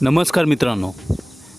नमस्कार मित्रांनो.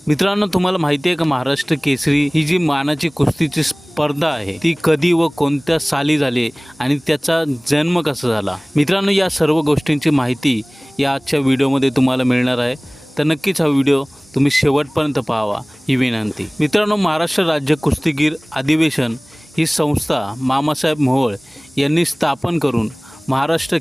मित्रांनो तुम्हाला माहिती आहे का महाराष्ट्र केसरी ही जी मानाची कुस्तीची स्पर्धा आहे ती कधी व कोणत्या साली झाली आणि त्याचा जन्म कसा झाला? मित्रांनो या सर्व गोष्टींची माहिती या आजच्या व्हिडिओमध्ये तुम्हाला मिळणार आहे. तर नक्कीच हा व्हिडिओ तुम्ही शेवटपर्यंत पाहावा ही विनंती. मित्रांनो महाराष्ट्र राज्य कुस्तीगीर अधिवेशन ही संस्था मामासाहेब मोहोळ यांनी स्थापन करून महाराष्ट्र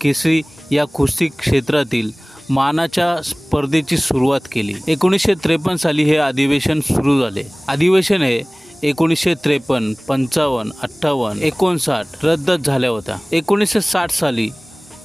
केसरी या कुस्ती क्षेत्रातील मानाच्या स्पर्धेची सुरुवात केली. एकोणीसशे त्रेपन्न साली हे अधिवेशन सुरू झाले. अधिवेशन हे एकोणीसशे त्रेपन्न पंचावन्न अठ्ठावन्न एकोणसाठ रद्द झाल्या होत्या. एकोणीसशे साठ साली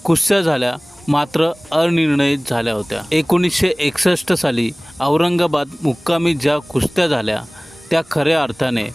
कुस्त्या झाल्या मात्र अनिर्णयित झाल्या होत्या. एकोणीसशे एकसष्ट साली औरंगाबाद मुक्कामी ज्या कुस्त्या झाल्या त्या खऱ्या अर्थाने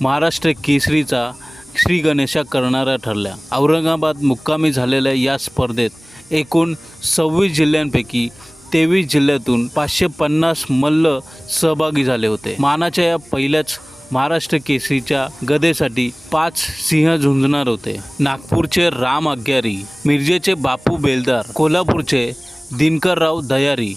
महाराष्ट्र केसरीचा श्री गणेशा करणाऱ्या ठरल्या. औरंगाबाद मुक्कामी झालेल्या या स्पर्धेत एकूण सव्वीस जिल्ह्यांपैकी तेवीस जिल्ह्यातून पाचशे पन्नास मल्ल सहभागी झाले होते. मानाच्या या पहिल्याच महाराष्ट्र केसरीच्या गदेसाठी पाच सिंह झुंजणार होते. नागपूरचे राम अग्यारी मिरजेचे बापू बेलदार कोल्हापूरचे दिनकरराव दयारी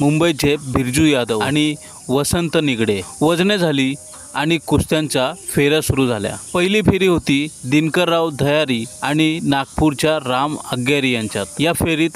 मुंबईचे बिरजू यादव आणि वसंत निगडे. वजने झाली आणि कुस्त्यांच्या फेऱ्या सुरू झाल्या. पहिली फेरी होती दिनकरराव दयारी आणि नागपूरच्या राम अग्यारी यांच्यात. या फेरीत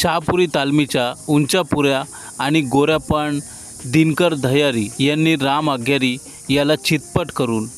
शहापुरी तालमीच्या उंचापुऱ्या आणि गोऱ्यापान दिनकर दयारी यांनी राम अग्यारी याला चितपट करून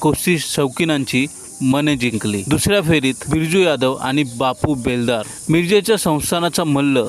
कुस्ती शौकीनांची मने जिंकली. दुसऱ्या फेरीत बिरजू यादव आणि बापू बेलदार. मिरजेच्या संस्थानाचा मल्ल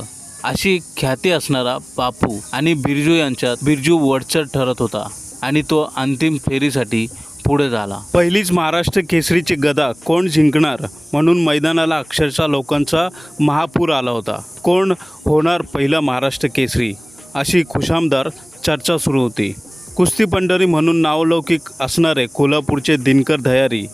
अशी ख्याती असणारा बापू आणि बिरजू यांच्यात बिरजू वडचर ठरत होता. आणि तो अंतिम फेरीसाठी पुढे झाला. पहिलीच महाराष्ट्र केसरीची गदा कोण जिंकणार? म्हणून मैदानाला अक्षरशः लोकांचा महापूर आला होता. कोण होणार पहिला महाराष्ट्र केसरी? अशी खुशामदार चर्चा सुरू होती. कुस्ती पंढरी म्हणून नावलौकिक असणारे कोल्हापूरचे दिनकर दयारी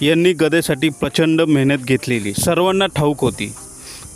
यांनी गदेसाठी प्रचंड मेहनत घेतलेली. सर्वांना ठाऊक होती.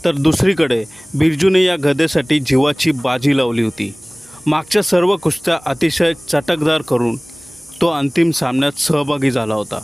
तर दुसरीकडे बिरजूने या गदेसाठी जीवाची बाजी लावली होती. मागच्या सर्व कुस्त्या अतिशय चटकदार करून तो अंतिम सामन्यात सहभागी झाला होता.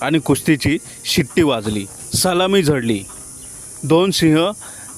आणि कुस्तीची शिट्टी वाजली सलामी झडली. दोन सिंह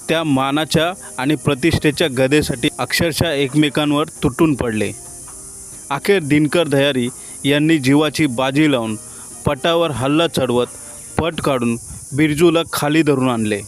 त्या मानाच्या आणि प्रतिष्ठेच्या गदेसाठी अक्षरशः एकमेकांवर तुटून पडले. अखेर दिनकर दयारी यांनी जीवाची बाजी लावून पटावर हल्ला चढवत पट काढून बिरजूला खाली धरून आणले.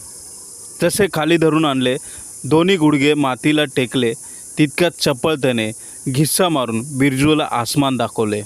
जसे खाली धरून आणले दोन्ही गुडघे मातीला टेकले तितक्यात चपळतेने घिस्सा मारून बिरजूला आसमान दाखवले.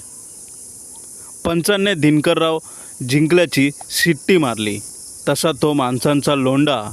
पंचांनी दिनकरराव जिंकल्याची शिट्टी मारली. तसा तो माणसांचा लोंडा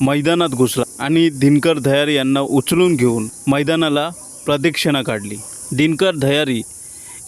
मैदानात घुसला आणि दिनकर दयारी यांना उचलून घेऊन मैदानाला प्रदक्षिणा काढली. दिनकर दयारी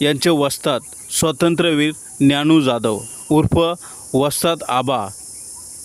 यांचे वस्तात स्वातंत्र्यवीर ज्ञानू जाधव उर्फ वस्तात आबा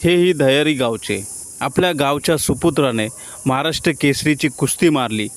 हेही धयारी गावचे. आपल्या गावच्या सुपुत्राने महाराष्ट्र केसरीची कुस्ती मारली.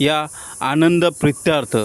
या आनंद प्रित्यार्थ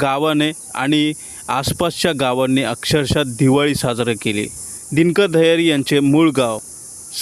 गावाने आणि आसपासच्या गावांनी अक्षरशः दिवाळी साजरी केली. दिनकर दयारी यांचे मूळ गाव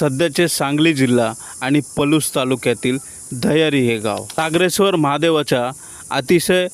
सध्याचे सांगली जिल्हा आणि पलूस तालुक्यातील दयारी हे गाव. सागरेश्वर महादेवाच्या अतिशय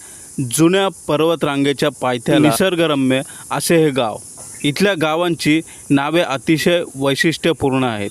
जुन्या पर्वतरांगेच्या पायथ्या निसर्गरम्य असे हे गाव. इथल्या गावांची नावे अतिशय वैशिष्ट्यपूर्ण आहेत.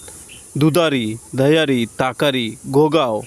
दुधारी दह्यारी ताकारी गोगाव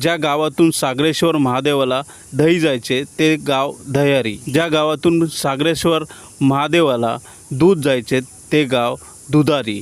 ज्या गावातून सागरेश्वर महादेवाला दही जायचे ते गाव दह्यारी. ज्या गावातून सागरेश्वर महादेवाला दूध जायचे ते गाव दुधारी.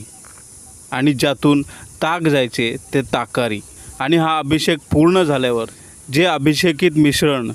आणि ज्यातून ताक जायचे ते ताकारी. आणि हा अभिषेक पूर्ण झाल्यावर जे अभिषेकित मिश्रण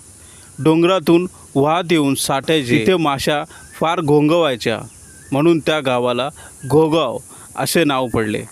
डोंगरातून वाहत येऊन साठायचे तिथे माशा फार घोंगवायच्या म्हणून त्या गावाला घोगाव असे नाव पडले.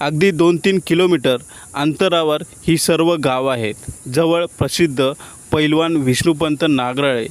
अगदी दोन तीन किलोमीटर अंतरावर ही सर्व गावं आहेत. जवळ प्रसिद्ध पैलवान विष्णुपंत नागराळे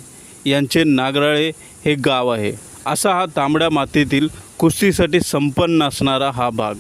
यांचे नागराळे हे गाव आहे. असा हा तांबड्या मातीतील कुस्तीसाठी संपन्न असणारा हा भाग.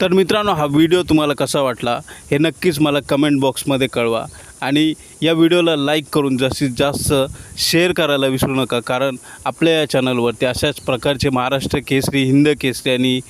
तर मित्रांनो हा व्हिडिओ तुम्हाला कसा वाटला हे नक्कीच मला कमेंट बॉक्समध्ये कळवा आणि या व्हिडिओला लाईक करून जास्तीत जास्त शेअर करायला विसरू नका कारण आपल्या या चॅनलवरती अशाच प्रकारचे महाराष्ट्र केसरी हिंद केसरी आणि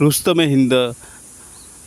रुस्तमे हिंद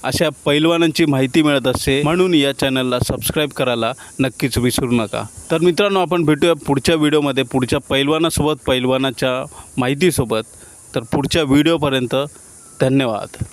अशा पैलवानांची माहिती मिळत असते म्हणून या चॅनलला सबस्क्राईब करायला नक्कीच विसरू नका. तर मित्रांनो आपण भेटूया पुढच्या व्हिडिओमध्ये. पुढच्या पैलवानासोबत पैलवानाच्या माहितीसोबत. तर पुढच्या व्हिडिओपर्यंत धन्यवाद.